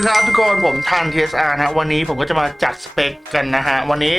ดีครับทุกคนผมทัน TSR นะวันนี้ผมก็จะมาจัดสเปคกันนะฮะ วันนี้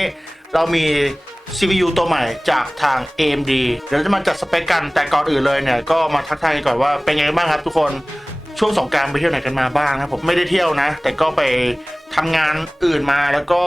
เรามี CPU ตัวใหม่จากทาง AMD เดี๋ยวจะมาจัดสเปคกันแต่ก่อนอื่นเลยเนี่ย ก็มาทักทายกันก่อนว่าเป็นไงบ้างครับทุกคนช่วงสงการไปเที่ยวไหนกันมาบ้างนะผมไม่ได้เที่ยวนะ แต่ก็ไปทำงานอื่นมาแล้วก็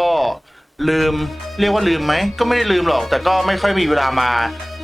ลืมเรียกว่าลืมไหมก็ไม่ได้ลืมหรอก แต่ก็ไม่ค่อยมีเวลามา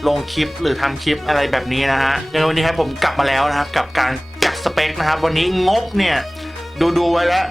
ลงคลิปหรือทำคลิปอะไรแบบนี้นะฮะยังวันนี้ครับผมกลับมาแล้วนะครับกับการจัดสเปคนะครับวันนี้งบเนี่ย ดูดูไว้แล้ว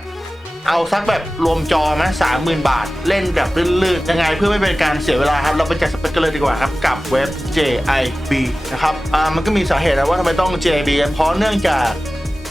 เอาสักแบบรวมจอไหมสามหมื่นบาท เล่นแบบลื่นๆ ยังไงเพื่อไม่เป็นการเสียเวลาครับ เราไปจัดสเปคกันเลยดีกว่าครับ กับเว็บ JIB นะครับ อ่า มันก็มีสาเหตุนะว่าทำไมต้อง JIB เพราะเนื่องจาก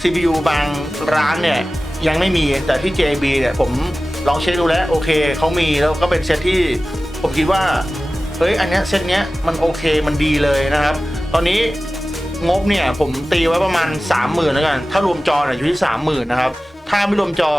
CPU บางร้านเนี่ย ยังไม่มี แต่ที่ JIB เนี่ย ผมลองเช็คดูแล้ว โอเค เขามี แล้วก็เป็นเซตที่ผมคิดว่า เฮ้ย อันเนี้ยเซตเนี้ยมันโอเค มันดีเลยนะครับ ตอนนี้งบเนี่ยผมตีไว้ประมาณ 30,000แล้วกัน ถ้ารวมจอเนี่ยอยู่ที่ 30,000 นะครับ ถ้าไม่รวมจอ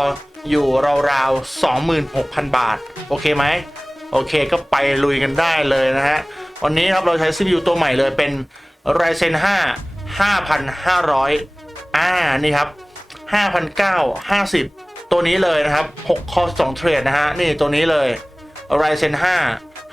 อยู่ราวๆ26,000 บาท โอเคไหม โอเคก็ไปลุยกันได้เลยนะฮะ วันนี้ครับเราใช้ CPU ตัวใหม่เลยเป็น Ryzen 5 5,500 อ่า นี่ครับ 5,950 ตัวนี้เลยนะครับ 6 คอร์2เทรดนะฮะ นี่ตัวนี้เลย Ryzen 5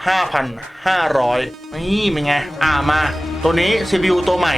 5,500 นี่เป็นไง อ่ามา ตัวนี้ CPU ตัวใหม่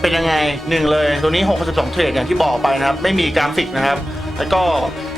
เป็นยังไงหนึ่งเลย ตัวนี้ 62 เทรดอย่างที่บอกไปนะครับ ไม่มีกราฟิกนะครับ แล้วก็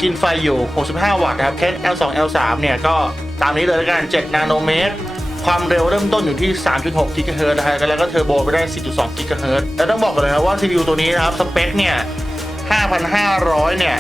กินไฟอยู่ 65 วัตต์นะครับแค่ L2 L3 เนี่ยก็ตามนี้เลยแล้วกัน 7 นาโนเมตร ความเร็วเริ่มต้นอยู่ที่ 3.6 กิกะเฮิร์ตซ์นะฮะแล้วก็เทอร์โบไปได้ 4.2 กิกะเฮิร์ตซ์แล้วต้องบอกกันเลยนะว่า CPU ตัวนี้นะครับ สเปคเนี่ย 5,500 เนี่ย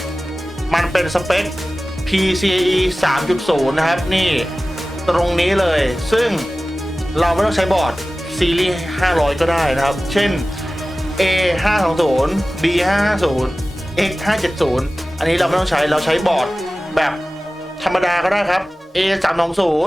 มันเป็นสเปค PCIe 3.0 นะครับ นี่ตรงนี้เลย ซึ่งเราไม่ต้องใช้บอร์ดซีรีส์ 500 ก็ได้นะครับ เช่น A 520 B 550 X 570อันนี้เราไม่ต้องใช้เราใช้บอร์ดแบบธรรมดาก็ได้ครับ A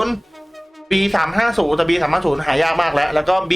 320 B 350แต่ B 350หายากมากแล้ว แล้วก็ B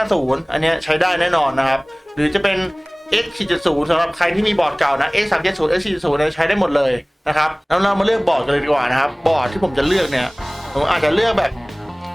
450อันนี้ใช้ได้แน่นอนนะครับ หรือจะเป็น X 470สำหรับใครที่มีบอร์ดเก่านะ X 370 X 470เนี่ยใช้ได้หมดเลยนะครับแล้วเรามาเลือกบอร์ดกันเลยดีกว่านะครับบอร์ดที่ผมจะเลือกเนี่ยผมอาจจะเลือกแบบ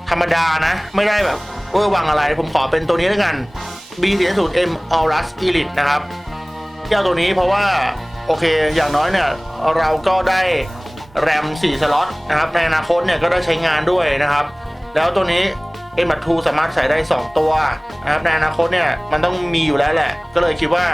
ธรรมดานะ ไม่ได้แบบเวอร์วังอะไร ผมขอเป็นตัวนี้แล้วกัน B 4 0 M Aorus Elite นะครับ ที่เอาตัวนี้เพราะว่าโอเคอย่างน้อยเนี่ยเราก็ได้แรม 4 สล็อตนะครับในอนาคตเนี่ยก็ได้ใช้งานด้วยนะครับ แล้วตัวนี้ M 2สามารถใส่ได้ 2 ตัวนะครับในอนาคตเนี่ยมันต้องมีอยู่แล้วแหละ ก็เลยคิดว่า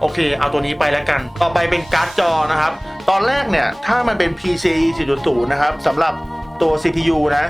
โอเค เอาตัวนี้ไปแล้วกัน ต่อไปเป็นการ์ดจอนะครับ ตอนแรกเนี่ย ถ้ามันเป็น PCIe 4.0 นะครับสำหรับตัว CPU นะ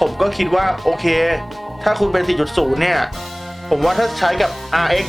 ผมก็คิดว่าโอเค ถ้าคุณเป็น 4.0 เนี่ย ผมว่าถ้าใช้กับ RX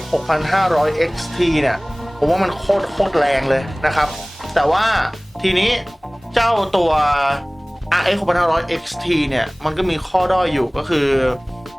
6500 XT เนี่ย ผมว่ามันโคตรโคตรแรงเลยนะครับ แต่ว่าทีนี้เจ้าตัว RX 6500 XT เนี่ยมันก็มีข้อด้อยอยู่ก็คือ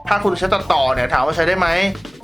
ถ้าคุณใช้ตัดต่อเนี่ย ถามว่าใช้ได้ไหม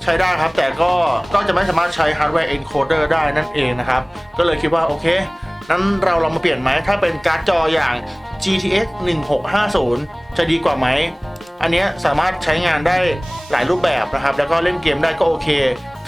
ใช้ได้ครับ แต่ก็ก็จะไม่สามารถใช้ฮาร์ดแวร์ encoder ได้นั่นเองนะครับ ก็เลยคิดว่าโอเค นั้นเราลองมาเปลี่ยนไหม ถ้าเป็นการ์ดจออย่าง GTX 1650 จะดีกว่าไหม อันนี้สามารถใช้งานได้หลายรูปแบบนะครับ แล้วก็เล่นเกมได้ก็โอเค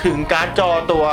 ถึงการ์ดจอตัว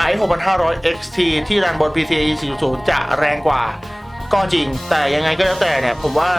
RX 6500 XT ที่รันบน PCIe 4.0 จะแรงกว่าก็จริง แต่ยังไงก็แล้วแต่เนี่ย ผมว่า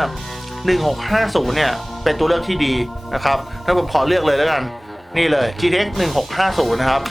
1650 เนี่ย เป็นตัวเลือกที่ดีนะครับ ถ้าผมขอเลือกเลยแล้วกัน นี่เลย GTX 1650 นะครับ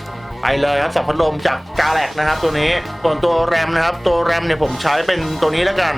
ไปเลยครับสับพัดลมจากกาแล็กนะครับ ตัวนี้ส่วนตัวแรมนะครับ ตัวแรมเนี่ยผมใช้เป็นตัวนี้แล้วกัน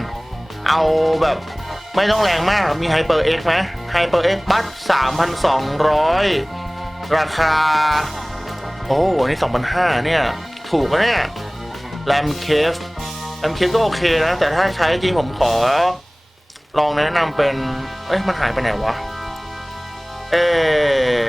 เอาแบบไม่ต้องแรงมาก มี HyperX ไหม HyperX บัต3,200 ราคา โอ้นี่2,500เนี่ย ถูกนะเนี่ยแรมเคฟแรมเคฟก็โอเคนะ แต่ถ้าใช้จริงผมขอ ลองแนะนำเป็น เอ้ย มันหายไปไหนวะ เอ๊ะ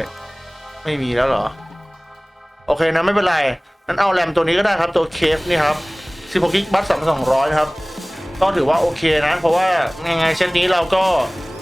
ไม่มีแล้วเหรอ โอเคนะ ไม่เป็นไรนั้นเอาแรมตัวนี้ก็ได้ครับ ตัวเคฟนี่ครับ16กิกบัต3,200นะครับ ก็ถือว่าโอเคนะ เพราะว่ายังไงเซตนี้เราก็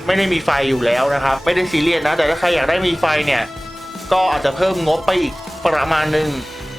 ไม่ได้มีไฟอยู่แล้วนะครับ ไม่ได้ซีเรียสนะ แต่ถ้าใครอยากได้มีไฟเนี่ย ก็อาจจะเพิ่มงบไปอีก ประมาณหนึ่ง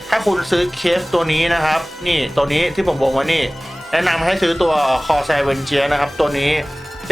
ถ้าคุณซื้อเคสตัวนี้นะครับ นี่ตัวนี้ที่ผมวงไว้นี่ แนะนำให้ซื้อตัว c o r s a i r v e n g e r นะครับ ตัวนี้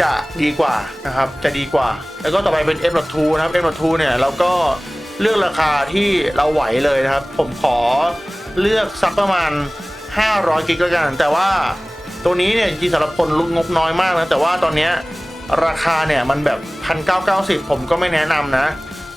จะดีกว่านะครับ จะดีกว่า แล้วก็ต่อไปเป็น M.2 นะครับ M.2 เนี่ยเราก็เลือกราคาที่เราไหวเลยนะครับ ผมขอเลือกสักประมาณ 500 กิกแล้วกัน แต่ว่าตัวนี้เนี่ยจริงๆสำหรับคนลุกงบน้อยมากนะ แต่ว่าตอนเนี้ยราคาเนี่ยมันแบบ 1,990 ผมก็ไม่แนะนำนะ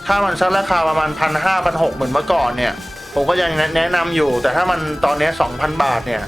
ถ้ามันสักราคาประมาณ1,500 1,600เหมือนเมื่อก่อนเนี่ย ผมก็ยังแนะนำอยู่ แต่ถ้ามันตอนนี้ย2,000บาทเนี่ย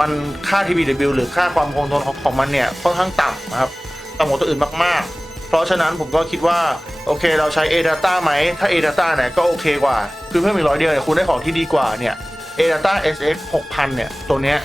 มันค่า TBW หรือค่าความคงทนของของมันเนี่ยค่อนข้างต่ำนะครับต่ำกว่าตัวอื่นมากๆ เพราะฉะนั้นผมก็คิดว่า โอเคเราใช้ ADATA ไหม ถ้า ADATA เนี่ยก็โอเคกว่า คือเพิ่มอีกร้อยเดียวเนี่ยคุณได้ของที่ดีกว่าเนี่ย ADATA SX 6000 เนี่ย ตัวเนี้ย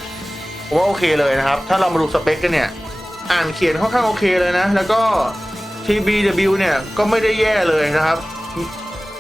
ผมว่าโอเคเลยนะครับ ถ้าเรามาดูสเปคกันเนี่ย อ่านเขียนค่อนข้างโอเคเลยนะ แล้วก็ TBW เนี่ยก็ไม่ได้แย่เลยนะครับ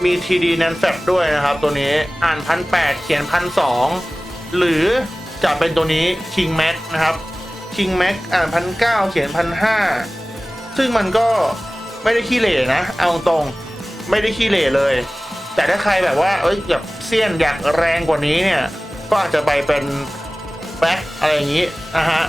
มี TD NAND FLAP ด้วยนะครับ ตัวนี้อ่านพันแเขียนพันสหรือจะเป็นตัวนี้ King Max นะครับ King Max อ่านพันเเขียนพันห้าซึ่งมันก็ไม่ได้ขี้เหร่นะ เอาตรงไม่ได้ขี้เหร่เลย แต่ถ้าใครแบบว่าเอ้ยอยากเซียนอยากแรงกว่านี้เนี่ย ก็อาจจะไปเป็นแบ็คอะไรอย่างนี้นะฮะ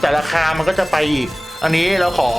แต่ราคามันก็จะไปอีก อันนี้เราขอ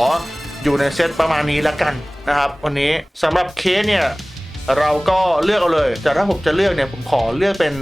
อยู่ในเซตประมาณนี้แล้วกันนะครับวันนี้สำหรับเคสเนี่ยเราก็เลือกเอาเลย แต่ถ้าผมจะเลือกเนี่ยผมขอเลือกเป็น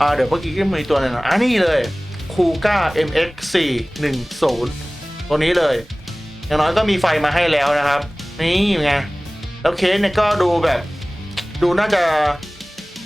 อ่าเดี๋ยวเมื่อกี้ก็มีตัวหนึงอะอ่านี่เลยคูก้า MX 4 1 0 ตัวนี้เลย อย่างน้อยก็มีไฟมาให้แล้วนะครับ นี่ไงแล้วเคสเนี่ยก็ดูแบบ ดูน่าจะ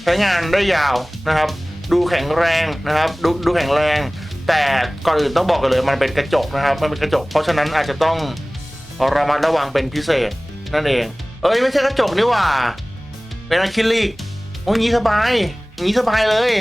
ใช้งานได้ยาวนะครับ ดูแข็งแรงนะครับ ดูดูแข็งแรง แต่ก่อนอื่นต้องบอกกันเลยมันเป็นกระจกนะครับ มันเป็นกระจก เพราะฉะนั้นอาจจะต้อง ระมัดระวังเป็นพิเศษนั่นเอง เอ้ยไม่ใช่กระจกนี่หว่า เป็นอะคริลิกโอ้ยงี้สบายงี้สบายเลย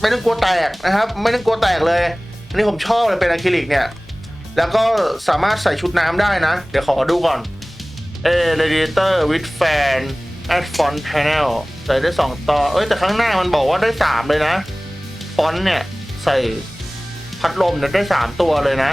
ไม่ต้องกลัวแตกนะครับ ไม่ต้องกลัวแตกเลย อันนี้ผมชอบเลยเป็นอะคริลิกเนี่ยแล้วก็สามารถใส่ชุดน้ำได้นะ เดี๋ยวขอดูก่อน เอ radiator with fan at front panel ใส่ได้ 2 ต่อ เอ้ย แต่ข้างหน้ามันบอกว่าได้ 3 เลยนะ ฟอนต์เนี่ย ใส่พัดลมเนี่ยได้ 3 ตัวเลยนะ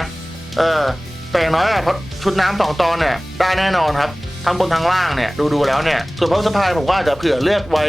เออ แต่อย่างน้อยอะชุดน้ำสองตอนเนี่ยได้แน่นอนครับทั้งบนทั้งล่างเนี่ยดูดูแล้วเนี่ยส่วนพาวเวอร์สปายผมก็อาจจะเผื่อเลือกไว้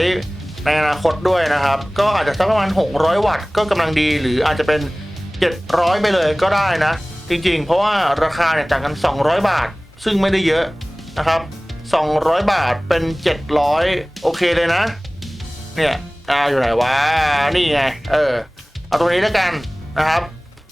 ในอนาคตด้วยนะครับ ก็อาจจะสักประมาณ 600 วัตต์ก็กำลังดี หรืออาจจะเป็น 700 ไปเลยก็ได้นะ จริงๆ เพราะว่าราคาเนี่ยต่างกัน 200 บาท ซึ่งไม่ได้เยอะนะครับ 200 บาทเป็น 700 โอเคเลยนะ เนี่ยอ่าอยู่ไหนวะนี่ไงเออเอาตัวนี้แล้วกันนะครับ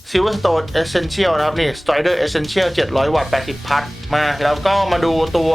Silverstone Essential นะครับนี่ Strider Essential 700 วัตต์ 80 พัทมา แล้วก็มาดูตัว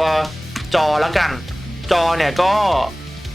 จอแล้วกัน จอเนี่ยก็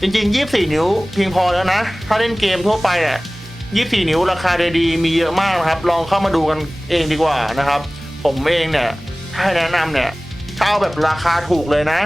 จริงๆ 24 นิ้วเพียงพอแล้วนะ ถ้าเล่นเกมทั่วไปเนี่ย24 นิ้วราคาดีๆมีเยอะมากนะครับ ลองเข้ามาดูกันเองดีกว่านะครับ ผมเองเนี่ยถ้าให้แนะนำเนี่ยถ้าเอาแบบราคาถูกเลยนะ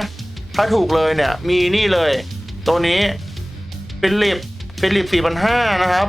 ถ้าถูกเลยเนี่ยมีนี่เลย ตัวนี้ฟิลิปฟิลิป4,500 นะครับ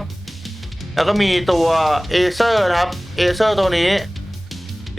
แล้วก็มีตัวเอเซอร์นะครับเอเซอร์ตัวนี้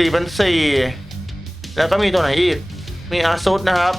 4,400แล้วก็มีตัวไหนอีก มีอาซุสนะครับ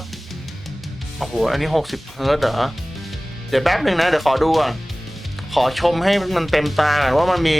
โอ้โห อันนี้60เฮิร์ต์เหรอ เดี๋ยวแป๊บหนึ่งนะ เดี๋ยวขอดูก่อน ขอชมให้มันเต็มตาก่อนว่ามันมี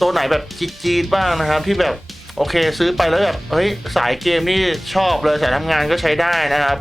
ตัวไหนแบบจี๊ดๆบ้างนะครับ ที่แบบโอเคซื้อไปแล้วแบบเฮ้ยสายเกมนี่ชอบเลยสายทำงานก็ใช้ได้นะครับ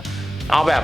เอาแบบ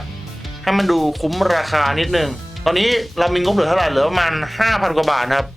ให้มันดูคุ้มราคานิดนึง ตอนนี้เรามีงบเหลือเท่าไหร่เหลือประมาณ5,000 กว่าบาทนะครับ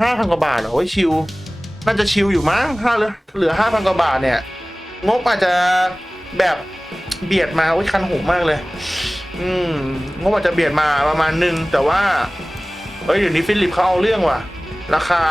5,000กว่าบาทเหรอโอ้ยชิลน่าจะชิลอยู่มั้งถ้าเหลือเหลือ5,000กว่าบาทเนี่ย งบอาจจะแบบเบียดมาโอ้ยคันหูมากเลย อืมงบอาจจะเบียดมาประมาณหนึ่งแต่ว่าเฮ้ยเดี๋ยวนี้ฟิลิปเขาเอาเรื่องว่ะ ราคา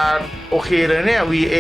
โอเคเลยเนี่ย VA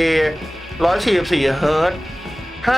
144เฮิร์ต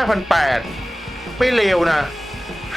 5,800ไม่เลวนะ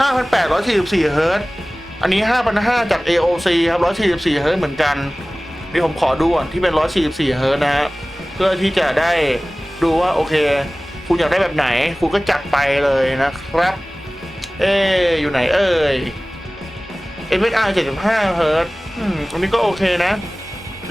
5,844เฮิร์ตอันนี้ 5,500 จาก AOC ครับ 144เฮิร์ตเหมือนกัน เดี๋ยวผมขอดูก่อนที่เป็น 144 เฮิร์ตนะฮะเพื่อที่จะได้ดูว่าโอเค คุณอยากได้แบบไหน คุณก็จัดไปเลยนะครับ เอ๊อยู่ไหนเอ่ย MSI 75 เฮิร์ตอืมอันนี้ก็โอเคนะ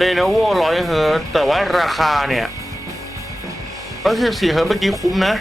Lenovo 100 เฮิร์ตแต่ว่าราคาเนี่ย144 เฮิร์ตเมื่อกี้คุ้มนะ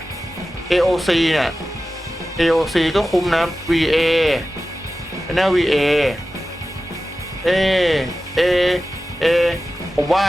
AOC เนี่ย AOC ก็คุ้มนะ VA แน่ VA เอ เออผมว่า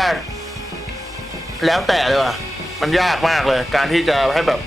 แล้วแต่เลยว่ะ มันยากมากเลย การที่จะให้แบบ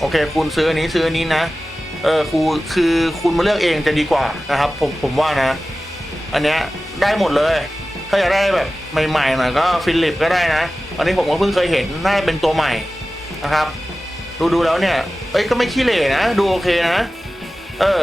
โอเค คุณซื้ออันนี้ซื้ออันนี้นะ เออครูคือคุณมาเลือกเองจะดีกว่านะครับ ผมผมว่านะ อันเนี้ยได้หมดเลย ถ้าอยากได้แบบใหม่ๆหน่อยก็ฟิลิปก็ได้นะอันนี้ผมก็เพิ่งเคยเห็นน่าเป็นตัวใหม่นะครับ ดูดูแล้วเนี่ย เอ้ยก็ไม่ขี้เหร่นะ ดูโอเคนะ เออ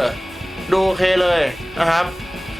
ดูโอเคเลยนะครับ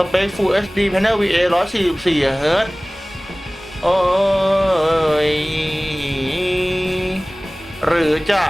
เปค Full HD Panel VA 144เฮิร์ตโอ้ยหรือจะ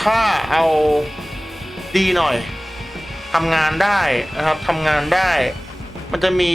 ถ้าเอาดีหน่อยทำงานได้นะครับทำงานได้ มันจะมี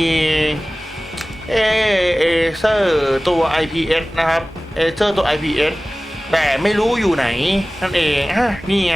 เอเอเซอร์ตัว IPS นะครับเอเซอร์ตัว IPS แต่ไม่รู้อยู่ไหนนั่นเองอะนี่ไง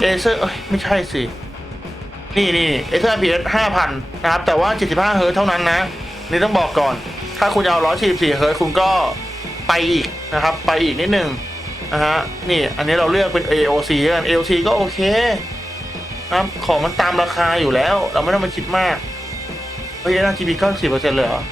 เอเซอร์เอ้ยไม่ใช่สิ นี่นี่เอเซอร์ IPS 5,000 นะครับ แต่ว่า 75 เฮิร์ตเท่านั้นนะ นี่ต้องบอกก่อน ถ้าคุณเอา 144 เฮิร์ตคุณก็ไปอีกนะครับ ไปอีกนิดนึงนะฮะ นี่อันนี้เราเลือกเป็น AOC กัน AOC ก็โอเคนะครับของมันตามราคาอยู่แล้ว เราไม่ต้องมาคิดมากเฮ้ยน่า GP 94%เลยเหรอ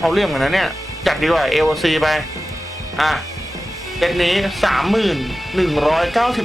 เอาเรื่องเหมือนนั้นเนี่ย จัดดีกว่า AOC ไป อะเซ็ตนี้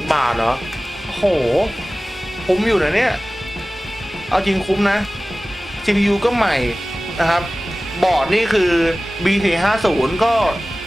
3190 บาทเหรอโอ้โหคุ้มอยู่นะเนี่ย เอาจริงคุ้มนะ CPU ก็ใหม่นะครับ บอร์ดนี่คือ B450 ก็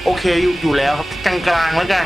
โอเคอยู่อยู่แล้วครับกลางๆแล้วกัน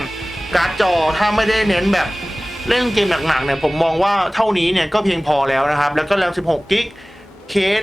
การ์ดจอถ้าไม่ได้เน้นแบบเล่นเกมหนักๆเนี่ยผมมองว่าเท่านี้เนี่ยก็เพียงพอแล้วนะครับ แล้วก็แรม16กิกเคส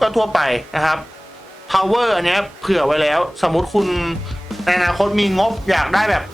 ก็ทั่วไปนะครับ power อันนี้เผื่อไว้แล้ว สมมติคุณในอนาคตมีงบอยากได้แบบ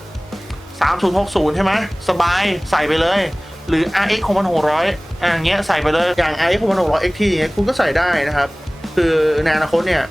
3060 ใช่ไหมสบายใส่ไปเลย หรือ RX 6600อะอย่างเงี้ยใส่ไปเลย อย่าง RX 6600 XT อย่างเงี้ยคุณก็ใส่ได้นะครับ คือในอนาคตเนี่ย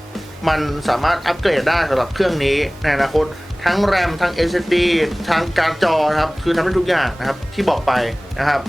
มันสามารถอัปเกรดได้สำหรับเครื่องนี้ในอนาคตทั้งแรมทั้ง SSD ทั้งการจอนะครับ คือทำได้ทุกอย่างนะครับ ที่บอกไปนะครับ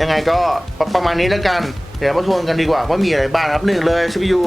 ยังไงก็ประประมาณนี้แล้วกัน เดี๋ยวมาทวนกันดีกว่าว่ามีอะไรบ้างครับหนึ่งเลย CPU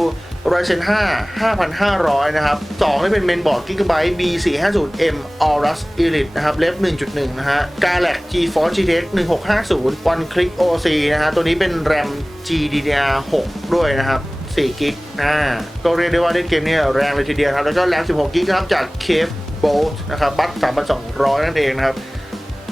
Ryzen 5 5500 นะครับ2นี่เป็นเมนบอร์ด Gigabyte B450M Aorus Elite นะครับเลฟ1.1 นะฮะ Galaxy GeForce GTX 1650 One Click OC นะฮะ ตัวนี้เป็น RAM GDDR6 ด้วยนะครับ4กิกอ่าก็เรียกได้ว่าเล่นเกมนี้แรงเลยทีเดียวครับ แล้วก็แรม16กิกครับจาก Cave Bolt นะครับ บัต3,200 นั่นเองนะครับ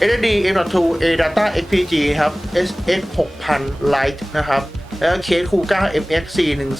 SSD M.2 ADATA XPG ครับ SX 6000 Lite นะครับ แล้วเคสคูก้า MX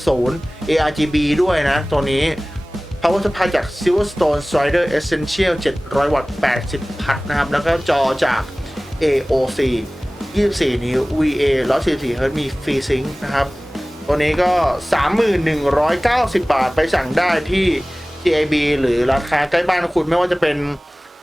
410 ARGB ด้วยนะ ตัวนี้ Power Supply จาก Silverstone Strider Essential 700 วัตต์ 80 พัทนะครับ แล้วก็จอจาก AOC 24 นิ้ว VA 144 Hz มี FreeSync นะครับ ตัวนี้ก็ 3190 บาทไปสั่งได้ที่ JB หรือราคาใกล้บ้านคุณไม่ว่าจะเป็น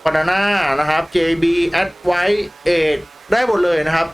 Banana นะครับ JB Advice 8ได้หมดเลยนะครับ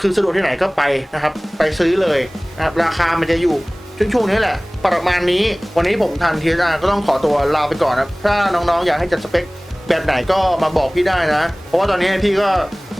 คือสะดวกที่ไหนก็ไปนะครับ ไปซื้อเลยนะครับราคามันจะอยู่ช่วงๆนี้แหละ ประมาณนี้วันนี้ผมทันทีอาก็ต้องขอตัวลาไปก่อนนะถ้าน้องๆ อยากให้จัดสเปคแบบไหนก็มาบอกพี่ได้นะ เพราะว่าตอนนี้พี่ก็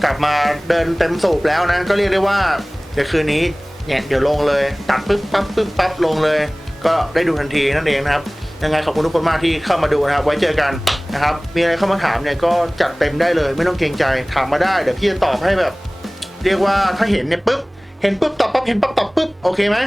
กลับมาเดินเต็มสูบแล้วนะ ก็เรียกได้ว่าเดี๋ยวคืนนี้เนี่ยเดี๋ยวลงเลย ตัดปึ๊บปั๊บปึ๊บปั๊บลงเลย ก็ได้ดูทันทีนั่นเองนะครับยังไงขอบคุณทุกคนมากที่เข้ามาดูนะครับ ไว้เจอกันนะครับ มีอะไรเข้ามาถามเนี่ยก็จัดเต็มได้เลย ไม่ต้องเกรงใจถามมาได้เดี๋ยวพี่จะตอบให้แบบ เรียกว่าถ้าเห็นเนี่ยปุ๊บ เห็นปุ๊บตอบปั๊บ เห็นปั๊บตอบปุ๊บ โอเคไหม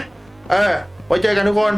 เออ ไว้เจอกันทุกคน